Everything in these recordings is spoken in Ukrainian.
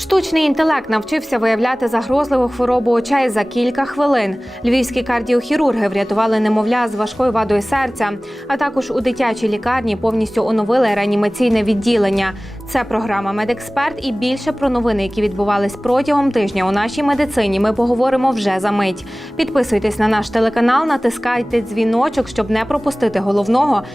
Штучний інтелект навчився виявляти загрозливу хворобу очей за кілька хвилин. Львівські кардіохірурги врятували немовля з важкою вадою серця, а також у дитячій лікарні повністю оновили реанімаційне відділення. Це програма Медексперт і більше про новини, які відбувались протягом тижня у нашій медицині. Ми поговоримо вже за мить. Підписуйтесь на наш телеканал, натискайте дзвіночок, щоб не пропустити головного,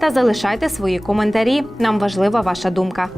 та залишайте свої коментарі. Нам важлива ваша думка.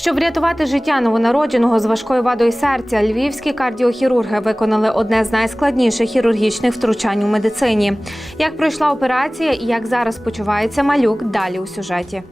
Щоб врятувати життя новонародженого з важкою вадою серця, львівські кардіохірурги виконали одне з найскладніших хірургічних втручань у медицині. Як пройшла операція і як зараз почувається малюк, далі у сюжеті.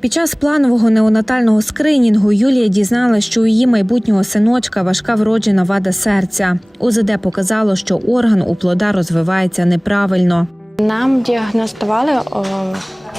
Під час планового неонатального скринінгу Юлія дізналася, що у її майбутнього синочка важка вроджена вада серця. УЗД показало, що орган у плода розвивається неправильно. Нам діагностували о,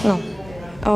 ну,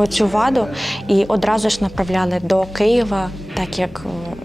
цю ваду і одразу ж направляли до Києва, так як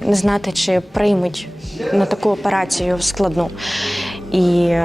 не знати, чи приймуть на таку операцію складну. І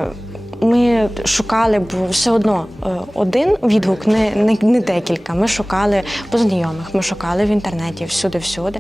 ми шукали, бо все одно е, один відгук, не, не, не декілька. Ми шукали по знайомих, ми шукали в інтернеті всюди-всюди.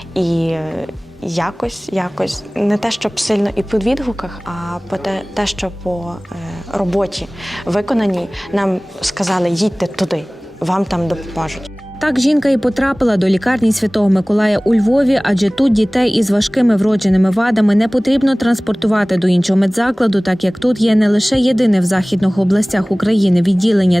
І е, якось, якось не те, щоб сильно і по відгуках, а по те, те що по е, роботі виконаній, нам сказали, їдьте туди, вам там допоможуть. Так жінка і потрапила до лікарні Святого Миколая у Львові, адже тут дітей із важкими вродженими вадами не потрібно транспортувати до іншого медзакладу, так як тут є не лише єдине в західних областях України відділення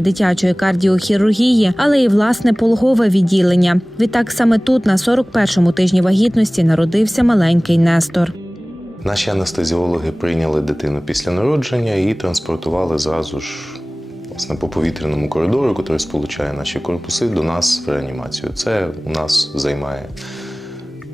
дитячої кардіохірургії, але й власне пологове відділення. Відтак саме тут, на 41-му тижні вагітності, народився маленький Нестор. Наші анестезіологи прийняли дитину після народження і транспортували зразу ж власне, по повітряному коридору, який сполучає наші корпуси, до нас в реанімацію. Це у нас займає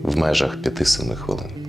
в межах 5-7 хвилин.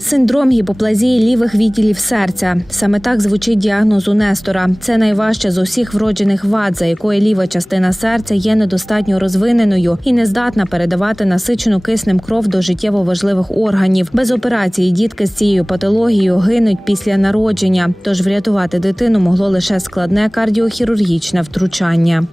Синдром гіпоплазії лівих відділів серця. Саме так звучить діагноз у Нестора. Це найважче з усіх вроджених вад, за якої ліва частина серця є недостатньо розвиненою і не здатна передавати насичену киснем кров до життєво важливих органів. Без операції дітки з цією патологією гинуть після народження. Тож врятувати дитину могло лише складне кардіохірургічне втручання.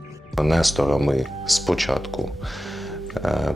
Нестора ми спочатку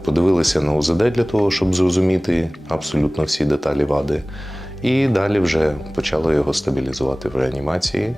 подивилися на УЗД для того, щоб зрозуміти абсолютно всі деталі вади. І далі вже почали його стабілізувати в реанімації.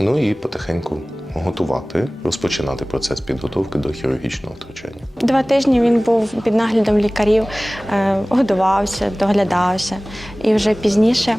Ну і потихеньку готувати, розпочинати процес підготовки до хірургічного втручання. Два тижні він був під наглядом лікарів, е, годувався, доглядався. І вже пізніше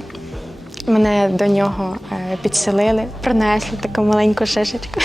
мене до нього е, підселили, принесли таку маленьку шишечку.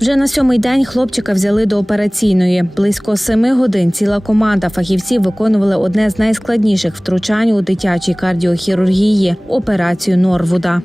Вже на сьомий день хлопчика взяли до операційної. Близько семи годин ціла команда фахівців виконували одне з найскладніших втручань у дитячій кардіохірургії операцію Норвуда.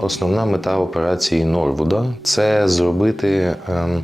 Основна мета операції Норвуда це зробити ем,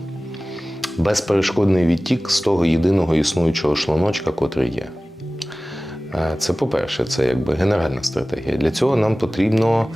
безперешкодний відтік з того єдиного існуючого шлуночка, котрий є. Е, Це по-перше, це якби генеральна стратегія. Для цього нам потрібно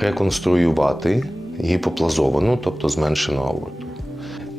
реконструювати гіпоплазовану, тобто зменшену аорту.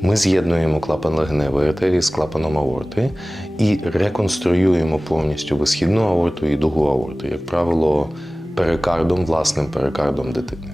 Ми з'єднуємо клапан легеневої артерії з клапаном аорти і реконструюємо повністю висхідну аорту і дугу аорти, як правило, перикардом, власним перикардом дитини.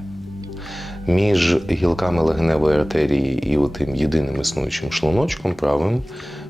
Між гілками легеневої артерії і тим єдиним існуючим шлуночком правим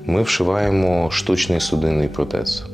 ми вшиваємо штучний судинний протез.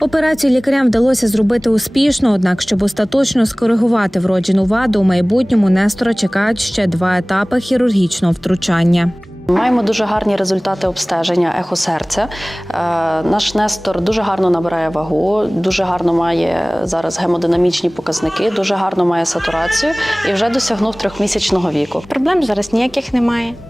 Операцію лікарям вдалося зробити успішно, однак, щоб остаточно скоригувати вроджену ваду, у майбутньому Нестора чекають ще два етапи хірургічного втручання. Маємо дуже гарні результати обстеження ехо серця. Е, Наш Нестор дуже гарно набирає вагу, дуже гарно має зараз гемодинамічні показники, дуже гарно має сатурацію і вже досягнув трьохмісячного віку. Проблем зараз ніяких немає.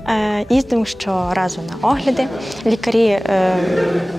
Е, Їздимо щоразу на огляди. Лікарі е,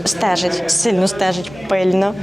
стежать, сильно стежать пильно.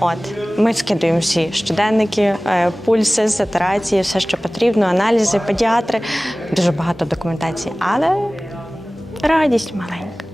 От ми скидуємо всі щоденники, пульси, сатурації, все, що потрібно, аналізи, педіатри. Дуже багато документації, але радість маленька.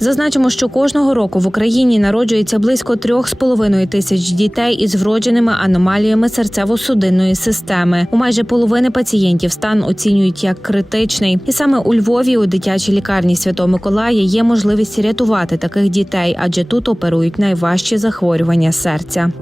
Зазначимо, що кожного року в Україні народжується близько трьох з половиною тисяч дітей із вродженими аномаліями серцево-судинної системи. У майже половини пацієнтів стан оцінюють як критичний, і саме у Львові у дитячій лікарні Святого Миколая є можливість рятувати таких дітей, адже тут оперують найважчі захворювання серця.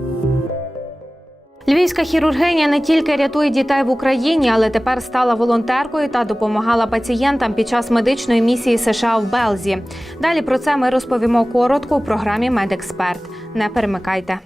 Львівська хірургиня не тільки рятує дітей в Україні, але тепер стала волонтеркою та допомагала пацієнтам під час медичної місії США в Белзі. Далі про це ми розповімо коротко у програмі Медексперт. Не перемикайте.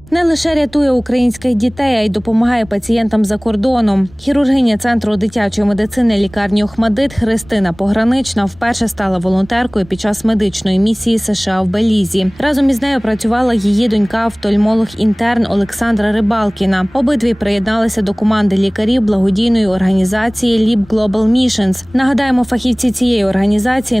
Не лише рятує українських дітей, а й допомагає пацієнтам за кордоном. Хірургиня центру дитячої медицини лікарні Охмадит Христина Погранична вперше стала волонтеркою під час медичної місії США в Белізі. Разом із нею працювала її донька, офтальмолог-інтерн Олександра Рибалкіна. Обидві приєдналися до команди лікарів благодійної організації Lib Global Missions. Нагадаємо, фахівці цієї організації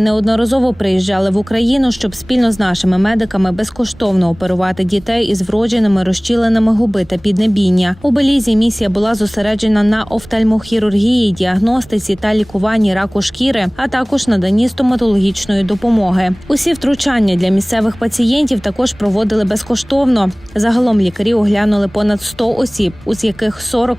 неодноразово приїжджали в Україну, щоб спільно з нашими медиками безкоштовно оперувати дітей із вродженими розчіленими губи та піднебіння. У Белізі місія була зосереджена на офтальмохірургії, діагностиці та лікуванні раку шкіри, а також наданні стоматологічної допомоги. Усі втручання для місцевих пацієнтів також проводили безкоштовно. Загалом лікарі оглянули понад 100 осіб, з яких 40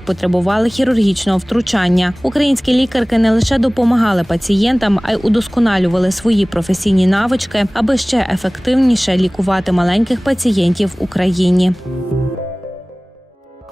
потребували хірургічного втручання. Українські лікарки не лише допомагали пацієнтам, а й удосконалювали свої професійні навички, аби ще ефективніше лікувати маленьких пацієнтів в Україні.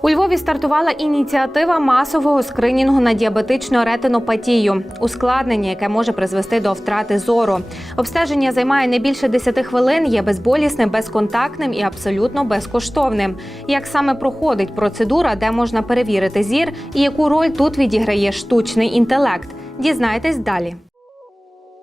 У Львові стартувала ініціатива масового скринінгу на діабетичну ретинопатію, ускладнення, яке може призвести до втрати зору. Обстеження займає не більше 10 хвилин, є безболісним, безконтактним і абсолютно безкоштовним. Як саме проходить процедура, де можна перевірити зір і яку роль тут відіграє штучний інтелект? Дізнайтесь далі.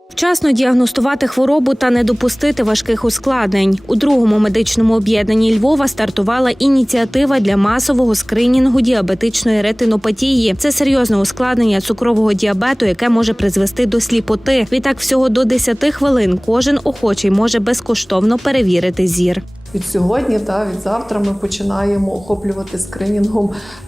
Вчасно діагностувати хворобу та не допустити важких ускладнень. У другому медичному об'єднанні Львова стартувала ініціатива для масового скринінгу діабетичної ретинопатії. Це серйозне ускладнення цукрового діабету, яке може призвести до сліпоти. Відтак, всього до 10 хвилин кожен охочий може безкоштовно перевірити зір. Від сьогодні та від завтра ми починаємо охоплювати скринінгом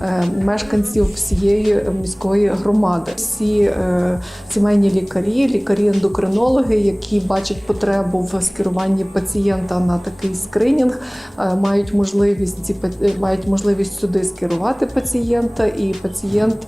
е, мешканців всієї міської громади. Всі е, сімейні лікарі, лікарі-ендокринологи, які бачать потребу в скеруванні пацієнта на такий скринінг, е, мають можливість ці мають можливість сюди скерувати пацієнта, і пацієнт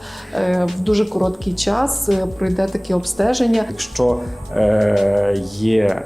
в дуже короткий час пройде таке обстеження. Якщо є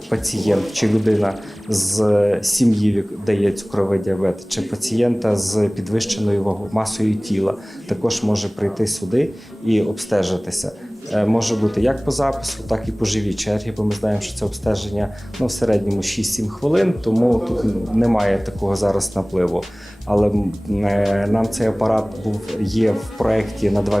пацієнт чи людина з сім'ї, де є цукровий діабет, чи пацієнта з підвищеною масою тіла, також може прийти сюди і обстежитися. Е, Може бути як по запису, так і по живій чергі, бо ми знаємо, що це обстеження ну, в середньому 6-7 хвилин, тому тут немає такого зараз напливу. Але е, нам цей апарат був є в проєкті на два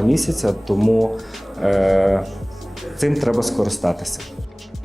місяці, тому е, цим треба скористатися.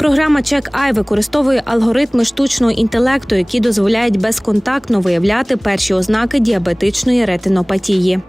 Програма Check-Eye використовує алгоритми штучного інтелекту, які дозволяють безконтактно виявляти перші ознаки діабетичної ретинопатії.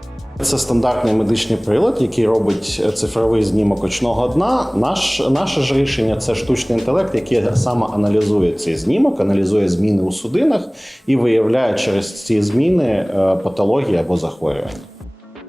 Це стандартний медичний прилад, який робить цифровий знімок очного дна. Наш наше ж рішення це штучний інтелект, який саме аналізує цей знімок, аналізує зміни у судинах і виявляє через ці зміни е, патології або захворювання.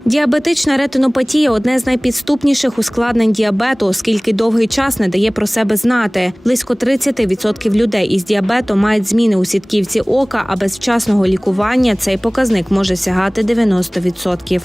Діабетична ретинопатія одне з найпідступніших ускладнень діабету, оскільки довгий час не дає про себе знати. Близько 30% людей із діабетом мають зміни у сітківці ока, а без вчасного лікування цей показник може сягати 90%.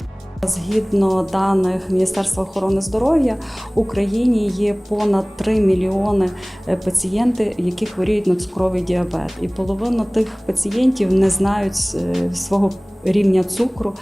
Згідно даних Міністерства охорони здоров'я, в Україні є понад 3 мільйони е, пацієнти, які хворіють на цукровий діабет. І половина тих пацієнтів не знають е, свого рівня цукру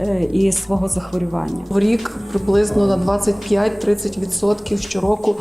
е, і свого захворювання. В рік приблизно на 25-30% щороку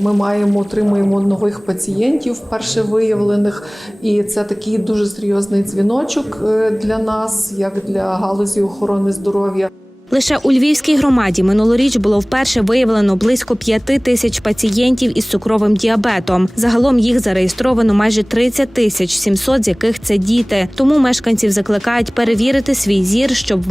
ми маємо отримуємо нових пацієнтів, вперше виявлених, і це такий дуже серйозний дзвіночок для нас, як для галузі охорони здоров'я. Лише у Львівській громаді минулоріч було вперше виявлено близько 5 тисяч пацієнтів із цукровим діабетом. Загалом їх зареєстровано майже 30 тисяч 700, з яких це діти. Тому мешканців закликають перевірити свій зір, щоб в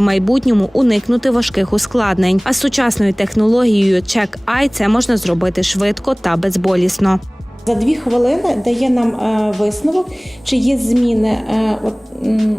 майбутньому уникнути важких ускладнень. А з сучасною технологією Check-Eye це можна зробити швидко та безболісно. За дві хвилини дає нам е, висновок, чи є зміни е,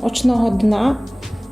очного дна,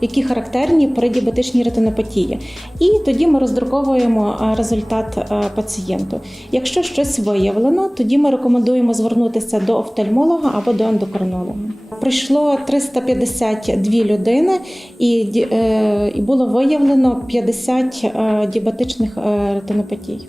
які характерні при діабетичній ретинопатії. І тоді ми роздруковуємо е, результат е, пацієнту. Якщо щось виявлено, тоді ми рекомендуємо звернутися до офтальмолога або до ендокринолога. Прийшло 352 людини, і, е, і було виявлено 50 е, діабетичних ретинопатій.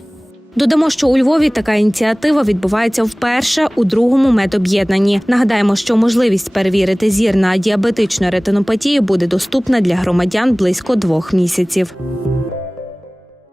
Додамо, що у Львові така ініціатива відбувається вперше у другому медоб'єднанні. Нагадаємо, що можливість перевірити зір на діабетичну ретинопатію буде доступна для громадян близько двох місяців.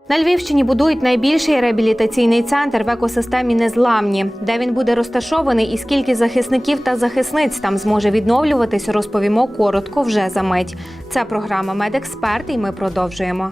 На Львівщині будують найбільший реабілітаційний центр в екосистемі Незламні. Де він буде розташований і скільки захисників та захисниць там зможе відновлюватись, розповімо коротко вже за мить. Це програма Медексперт, і ми продовжуємо.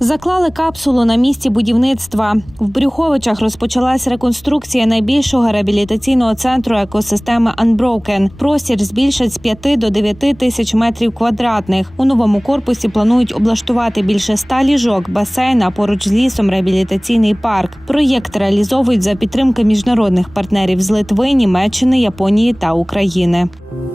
Заклали капсулу на місці будівництва. В Брюховичах розпочалась реконструкція найбільшого реабілітаційного центру екосистеми Unbroken. Простір збільшать з 5 до 9 тисяч метрів квадратних. У новому корпусі планують облаштувати більше ста ліжок, басейн, а поруч з лісом реабілітаційний парк. Проєкт реалізовують за підтримки міжнародних партнерів з Литви, Німеччини, Японії та України.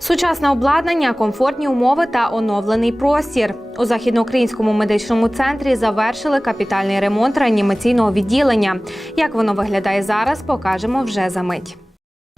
Сучасне обладнання, комфортні умови та оновлений простір. У західноукраїнському медичному центрі завершили капітальний ремонт реанімаційного відділення. Як воно виглядає зараз, покажемо вже за мить.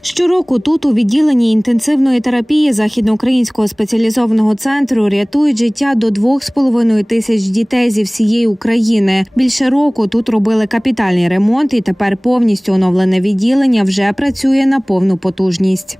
Щороку тут у відділенні інтенсивної терапії західноукраїнського спеціалізованого центру рятують життя до 2,5 тисяч дітей зі всієї України. Більше року тут робили капітальний ремонт, і тепер повністю оновлене відділення вже працює на повну потужність.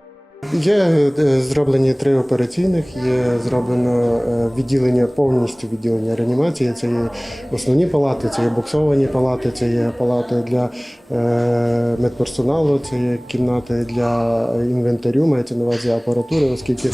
Є е, зроблені три операційних, є зроблено е, відділення повністю відділення реанімації. Це є основні палати, це є боксовані палати, це є палати для е, медперсоналу, це є кімнати для інвентарю, мається на увазі апаратури, оскільки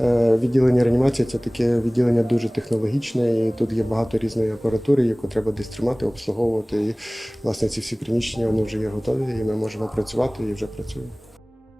е, відділення реанімації це таке відділення дуже технологічне, і тут є багато різної апаратури, яку треба десь тримати, обслуговувати. І власне ці всі приміщення вони вже є готові, і ми можемо працювати і вже працюємо.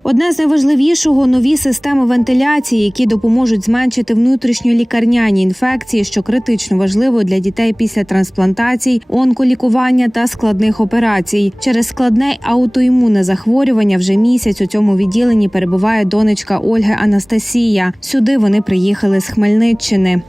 Одне з найважливішого нові системи вентиляції, які допоможуть зменшити внутрішньолікарняні інфекції, що критично важливо для дітей після трансплантацій, онколікування та складних операцій. Через складне аутоімунне захворювання вже місяць у цьому відділенні перебуває донечка Ольги Анастасія. Сюди вони приїхали з Хмельниччини.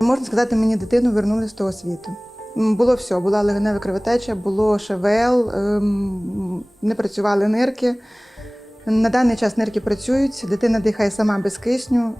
Можна сказати, мені дитину вернули з того світу. Було все, була легенева кровотеча, було ШВЛ, ем, не працювали нирки. На даний час нирки працюють, дитина дихає сама без кисню.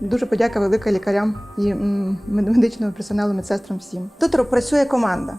Дуже подяка велика лікарям і медичному персоналу, медсестрам всім. Тут працює команда.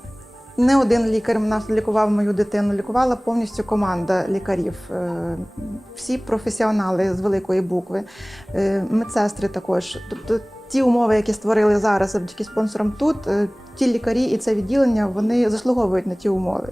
Не один лікар нас лікував мою дитину, лікувала повністю команда лікарів. Е, Всі професіонали з великої букви, Е, медсестри також. Тобто ті умови, які створили зараз завдяки спонсорам тут, е, ті лікарі і це відділення вони заслуговують на ті умови.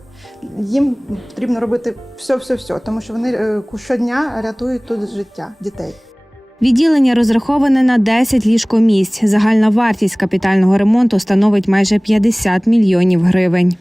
Їм потрібно робити все-все-все, тому що вони е, щодня рятують тут життя дітей. Відділення розраховане на 10 ліжкомісць. Загальна вартість капітального ремонту становить майже 50 мільйонів гривень.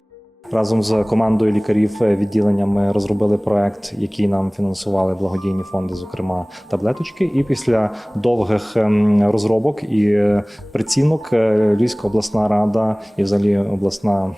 Разом з командою лікарів е, відділення ми розробили проект, який нам фінансували благодійні фонди, зокрема таблеточки. І після довгих ем, розробок і е, прицінок е, Львівська обласна рада і взагалі обласна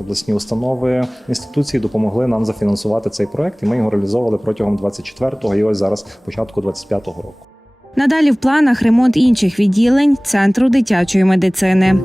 обласні установи інституції допомогли нам зафінансувати цей проект. І ми його реалізовували протягом 24-го і ось зараз початку 25-го року. Надалі в планах ремонт інших відділень центру дитячої медицини.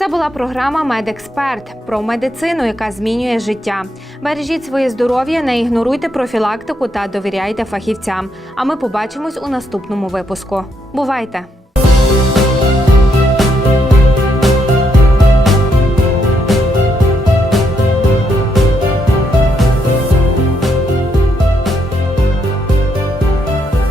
Це була програма Медексперт про медицину, яка змінює життя. Бережіть своє здоров'я, не ігноруйте профілактику та довіряйте фахівцям. А ми побачимось у наступному випуску. Бувайте!